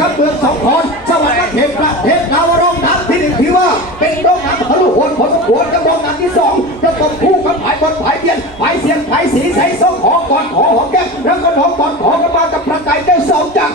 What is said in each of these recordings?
กับเมืองสองขอนจัวัดนัเทศประเทศลาวรองน้ำที่หนึ่งถือว่า เป็นโรงน้ำทะลุหนผลสมควรกับโรงน้ำที่สองจะตบคู่กับผายบนผายเทียนผายเสียงผายสีใส่ส้มหอก่อนขอหอแก้มแล้วก็หอมก่อนขอกันมากับพระไก่เจ้าสองจักร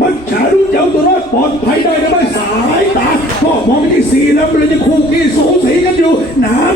มันขารู้เจ้าตัวรอดปลอดภัยได้ไหมสายตาก็มองที่สี่แล้วมันจะคู่กี่สูสีกันอยู่น้ำ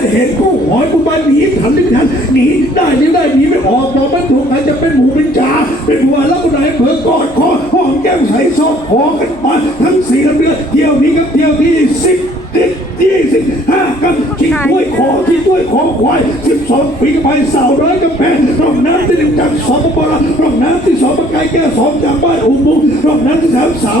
เห็นกูหอยกูบ้านหนีทันหรือไม่ทันหนีได้หรือได้หนีไม่ออกบอกไม่ถูกใครจะเป็นหมูเป็นจ่าเป็นหัวแล้วกูไหนเผือกอดคอหอมแก้มใส่ซอกหอกันมาทั้งสี่ลำเรือเที่ยวนี้กับเที่ยวที่สิบ เอ็ดยี่สิบห้ากันชิงด้วยคอที่ด้วยคอควายสิบสองปีไปสาวร้อยกำแพงร่องน้ำที่หนึ่งจากสปปลาวร่องน้ำที่สองปากไก่แก้วสองจากบ้านอุบุงร่องน้ำที่สามสาว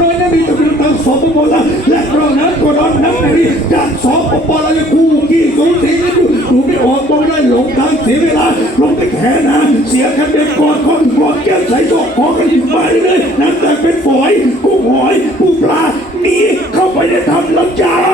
น้อยนั่นนี่จากเรือทางสปปลาวและร่องน้ำก็ร้อนน้ำในนี้จากสปปลาวยังคู่กี่สูสีกันอยู่ดูไม่ออกมองได้หลงทางเสียเวลาลงไปแค่นานเสียคันเด็กกอดคนกอดแก้มใส่ซอกคอกันมาเลยน้ำแต่เป็นฝอยกุ้งหอยปูปลา หนีเข้าไปในถ้ำลำจาเอ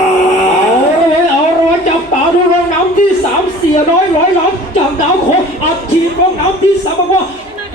าเลยเอาร้อยจับตาดูรองน้ำที่สามเสียน้อยร้อยล้ำจากดาวโคอัดฉีดรองน้ำที่สามบอกว่า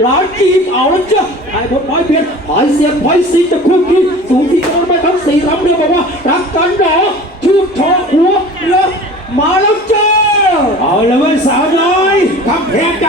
หลานจีบเอาแล้วเจ้ะไอ้พวกน้อยเพียนหอยเสียบหอยสีจะคุกกี้สูงที่โอนไปทั้งสี่ลำเรือบอกว่ารักกันหรอชูชอหัวเรือมาแล้วจ้าเอาละเว้ยสาวน้อยขับแหกจากส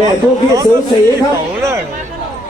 แต่พวกพี่สูสีครับ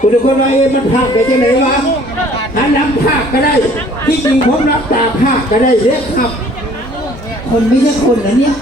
คุณทุกคนว่าเอ๊ะมันภาคได้จังไหนวะถ้านับภาคก็ได้ ที่จริงผมนับตาภาคก็ได้เรียกครับ คนไม่ใช่คนนะเนี่ย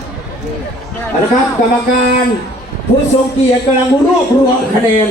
เอาละครับ กรรมการผู้ทรงเกียรติกำลังรวบรวมคะแนน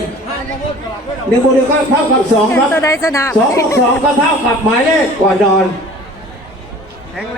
หนึ่งบวกหนึ่งก็เท่ากับสองครับตัวใดชนะ สองบวกสองก็เท่ากับหมายเลขก่อนนอน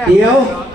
เดี๋ยวตอนที่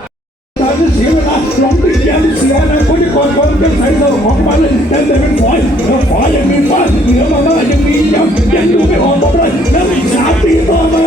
เวลาหลงติดยังเสียนะคนที่ก่อนคนเป็นสายโซ่ของมันเลยแต่แต่เป็นฝอยแล้วฝอยยังมีฟ้าเหนือมาบ้ายังมียังยังดูไม่ออกบอกเลยแล้วอีกสามปีต่อมา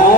เอา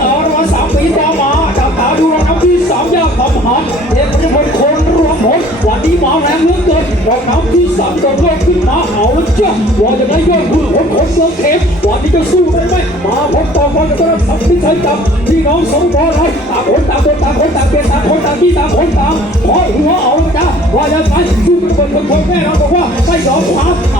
เอาร้อสามปีต่อมาจับตาดูรองน้ำที่สามยากขำหาเทพจะเป็นคนรวมผลวันนี้หมาแรงเหลือเกินรองน้ำที่สามโดนเลิกขึ้นมาเอาแล้วจ้ะว่าจะได้ยอดคุ ณคนคนเมืองเทพวันนี้จะสู้ได้ไหมมาพบต่อกันจะรับสัมพิชัยจับพี่น้องสองบอไรต่างคนต่างคนต่างคนต่างเป็นต่างคนต่างที่ต่างคนต่างขอหัวเอาละจ้าว่าจะไปสู้กันคนคนแม่เราบอกว่าไม่ยอมขวาเอ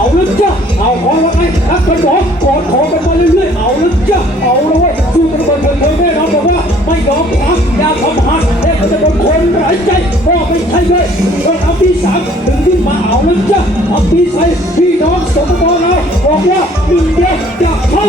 าละจ้าเอาขอละไงรักกันหรอกอดขอกันมาเรื่อยๆเอาละจ้าเอาแล้วเว้ย สู้กันเป็นคนคนแม่เราบอกว่าไม่ยอมความอย่าทำหักแต่เขาจะเป็นคนไร้ใจก็ไม่ใช่เลยก็ทำที่สามถึงขึ้นมาเอาแล้วจ้ะทำที่ใส่พี่น้องสมบูรณ์เราบอกว่าหนึ่งเดียวจะเข้า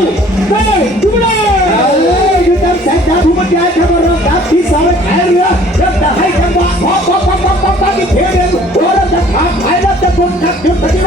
ได้ทุกเลยเอาเลยอยู่ตามแสงทางผู้บรรยายครับว่าเราดับที่สองและแขเรือเริ่มจะให้จังหวะพอพอพอพอพอพออีกเทียหนึ่งหัวเราจะขาดหายเราจะกดขัดหยุดทันทีน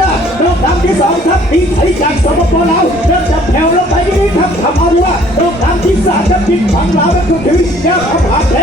ะเราดับ ที่สองครับตีไถจากสปปลาวเริ่มจะแผ่วลงไปนิดนี้ครับทำเอาดูว่าเราดับที่สามครับจิตฝังลาวและคุณถึงยาขผาเท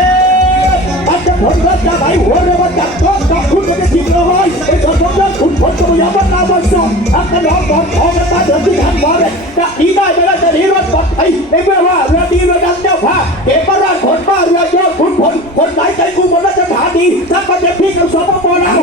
ปัจจุบันเราจะไหลหัวเรือมาจับก้อนกับคุณจะทิ้งเราไว้อ้ส่วนของเรื่องคุณผลจะพยายามวัดนาวันสองทักกันร้องก่อนขอกันมาเดินที่หันมาเลยจะหนีได้ไม่ได้จะหนีรถปลอดภัยในเมื่อว่าเรือดีเรือดำเจ้าผ้าเก็บมาราชขนบ้าเรือยอดขุนพลคนไหนใจกูคนราชฐานีถ้ามันจะพี่กับสปปลาว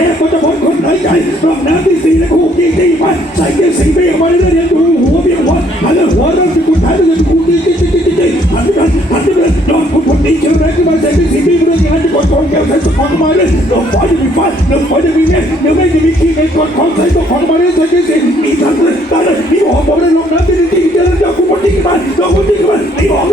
าขับหาแทนจะพ้นคนไหายใจรอบน้ำที่สี่และคู่กี้ตีไปใส่เกียร์สี่เบี้ยมาเรื่อยๆดูหัวเบี้ยหัวหันเรื่องหัวเริ่มจะกุดท้ายด้วยคู่กี้ตีตีตีตีหันไปกันหันไปกันนอนคนคนนี้เจอแรงขึ้นมาใส่เกียร์สี่เบี้ยเรื่องงานจะกดกองแก้วใส่สปอนมาเลยลงฝอยจะมีฟ้าลงฝอยจะมีเนี่ยเดี๋ยวไม่จะมีขี้ในกดของใส่ตัวของมาเลยใส่เกียร์สี่มีทางเลยตาเลยมีหัวผมเลยลงน้ำที่ตีเจอแล้วจะคู่คนนี้กันลงคนนี้กันไอ้หัว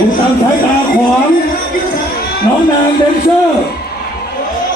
ดูตามสายตาของน้องนางแดนเซอร์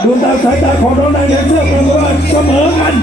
ดูตามสายตาของน้องนางแดนเซอร์เป็นว่าเสมอกัน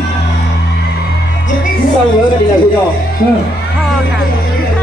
เสมอกันดีนะคุณยอเออพ่อค่ะ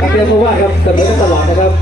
นักเรียนผู้ว่าครับเสมอกันตลอดนะครับ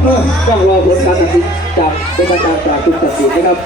ต้องรอผลการตัดสินจากเป็นทางการจากคุณตัดสินนะครับ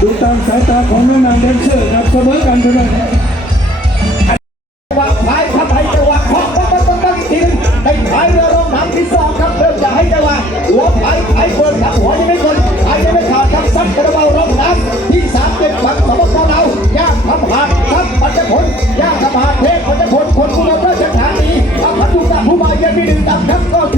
ดูตามสายตาของน้องนางแดนเซอร์ครับเสมอกันเท่านั้นว่าพายพระไทย